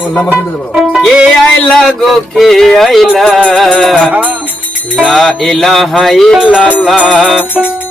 কে আইলা গো, কে আইলা? লা ইলাহা ইল্লাল্লাহ,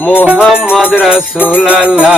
মুহাম্মদ রাসূলুল্লাহ।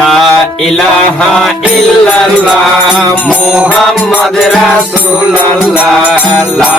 লা ইলাহা ইল্লাল্লাহ, মুহাম্মদ রাসূলুল্লাহ। লা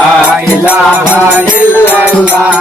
ইলাহা ইল্লাল্লাহ,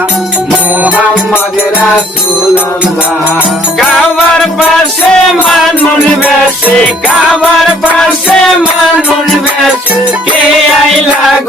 মুহাম্মদ রাসূলুল্লাহ। কাবার পাশে মানুষ কাবার পাশে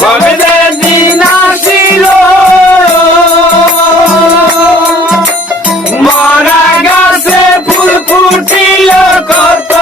ভবে দিন আসিল। মরা গাছে, ফুল ফুটিল কত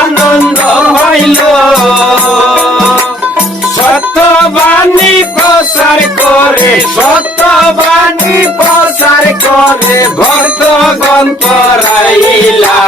আনন্দ হইল। সত্যবাণী প্রচার করে, সত্যবাণী প্রচার করে, ভক্ত গন্তরাইলা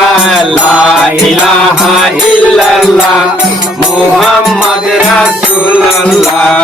ইলাহা ইল্লাল্লাহ। মুহাম্মদ রাসূলুল্লাহ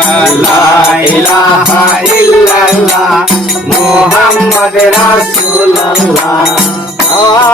মোহাম্মদ রাসূলুল্লাহ।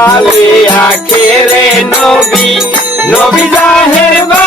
আলে আখেরে নবী নবী জাহের বাতনে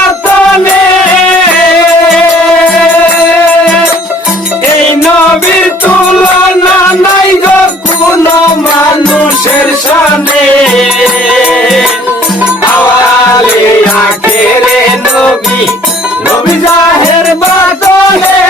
জাহের বাতনে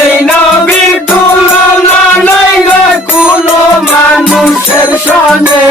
এই নবীর তুলনা নাই গো কোন মানুষের সনে।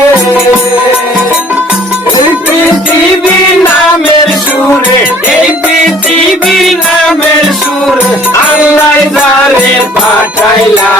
এই পৃথিবী নামের সুরে, এই পৃথিবী নামের সুরে আল্লাহ যারে পাঠাইলা,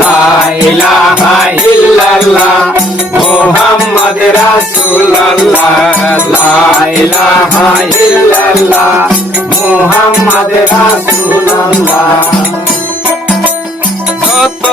লা ইলাহা ইল্লাল্লাহ। মুহাম্মদ রাসূলুল্লাহ ইলাহা ইল্লাল্লাহ মুহাম্মদ রাসূলুল্লাহ। কত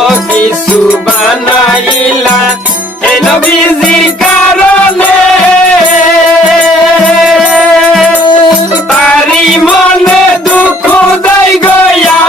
দুঃখ দেয় গয়া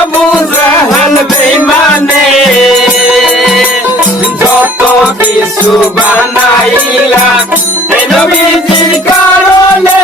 বেমানে যত কিছু এ নবীজির কারণে?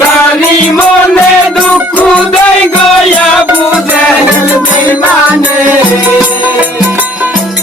তারি মনে দুঃখ দেয় গয়া বুঝে বিমানে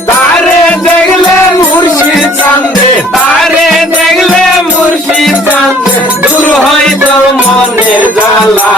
তারে দেখলে মুর্শিদ চান্দে তারে দেখলে মুর্শিদ চান্দে দূর হইত মনের জ্বালা,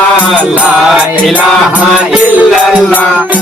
লা ইলাহা ইল্লাল্লাহ।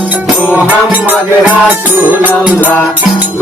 মুহাম্মদ রাসূলুল্লাহ,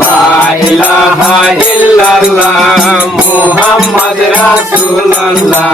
লা ইলাহা ইল্লাল্লাহ, মুহাম্মদ রাসূলুল্লাহ।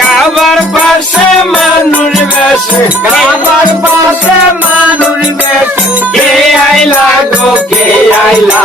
কাবার পাশে মানুষ বেশে কাবার পাশে মানুষ বেশে কে আইলা গো কে আইলা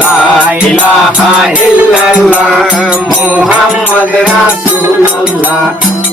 লা ইলাহা ইল্লাল্লাহ, মুহাম্মদ রাসূলুল্লাহ।